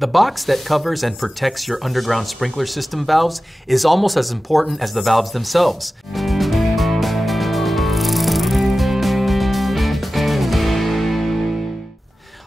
The box that covers and protects your underground sprinkler system valves is almost as important as the valves themselves.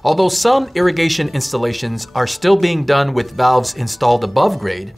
Although some irrigation installations are still being done with valves installed above grade,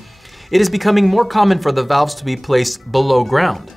it is becoming more common for the valves to be placed below ground.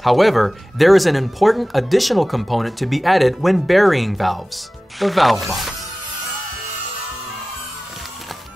However, there is an important additional component to be added when burying valves, the valve box.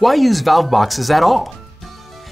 Why use valve boxes at all?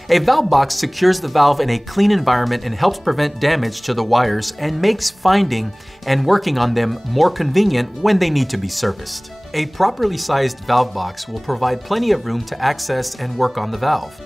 A valve box secures the valve in a clean environment and helps prevent damage to the wires and makes finding and working on them more convenient when they need to be serviced. A properly sized valve box will provide plenty of room to access and work on the valve.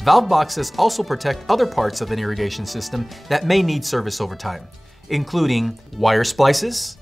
Valve boxes also protect other parts of an irrigation system that may need service over time, including wire splices,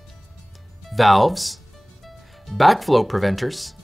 valves, backflow preventers,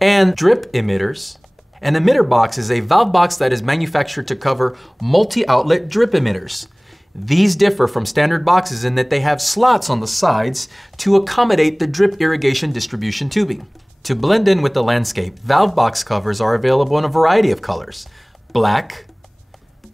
and drip emitters. An emitter box is a valve box that is manufactured to cover multi-outlet drip emitters. These differ from standard boxes in that they have slots on the sides to accommodate the drip irrigation distribution tubing. To blend in with the landscape, valve box covers are available in a variety of colors. Black,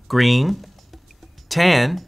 green, tan,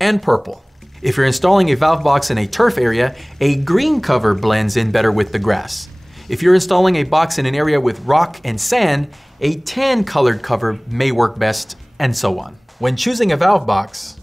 and purple. If you're installing a valve box in a turf area, a green cover blends in better with the grass. If you're installing a box in an area with rock and sand, a tan colored cover may work best, and so on. When choosing a valve box,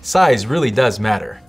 size really does matter.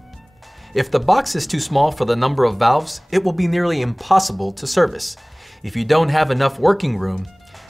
If the box is too small for the number of valves, it will be nearly impossible to service. If you don't have enough working room,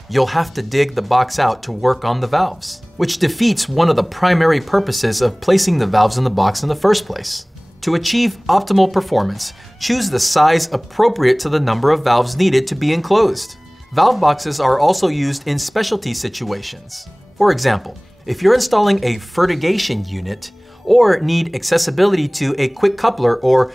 you'll have to dig the box out to work on the valves, which defeats one of the primary purposes of placing the valves in the box in the first place. To achieve optimal performance, choose the size appropriate to the number of valves needed to be enclosed. Valve boxes are also used in specialty situations. For example, if you're installing a fertigation unit or need accessibility to a quick coupler or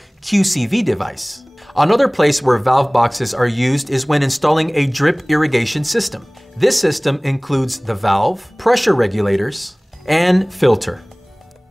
QCV device. Another place where valve boxes are used is when installing a drip irrigation system. This system includes the valve, pressure regulators, and filter.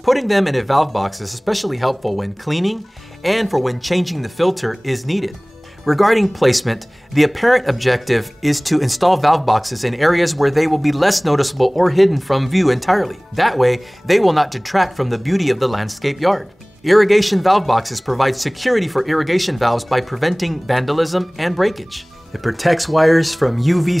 Putting them in a valve box is especially helpful when cleaning and for when changing the filter is needed. Regarding placement, the apparent objective is to install valve boxes in areas where they will be less noticeable or hidden from view entirely. That way, they will not detract from the beauty of the landscape yard. Irrigation valve boxes provide security for irrigation valves by preventing vandalism and breakage. It protects wires from UV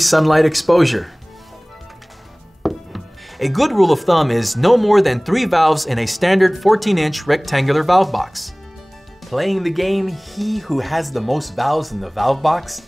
sunlight exposure. A good rule of thumb is no more than three valves in a standard 14-inch rectangular valve box. Playing the game, he who has the most valves in the valve box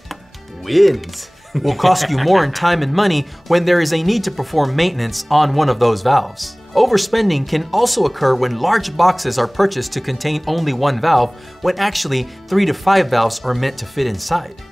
wins. will cost you more in time and money when there is a need to perform maintenance on one of those valves. Overspending can also occur when large boxes are purchased to contain only one valve, when actually three to five valves are meant to fit inside.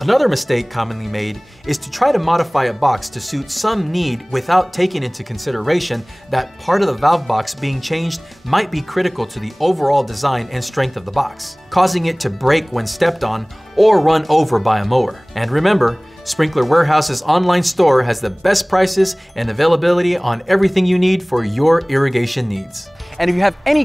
Another mistake commonly made is to try to modify a box to suit some need without taking into consideration that part of the valve box being changed might be critical to the overall design and strength of the box, causing it to break when stepped on or run over by a mower. And remember, Sprinkler Warehouse's online store has the best prices and availability on everything you need for your irrigation needs. And if you have any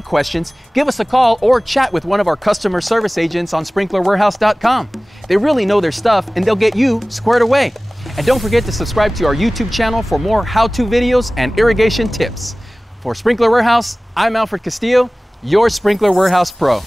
questions, give us a call or chat with one of our customer service agents on sprinklerwarehouse.com. They really know their stuff and they'll get you squared away. And don't forget to subscribe to our YouTube channel for more how-to videos and irrigation tips. For Sprinkler Warehouse, I'm Alfred Castillo, your Sprinkler Warehouse Pro.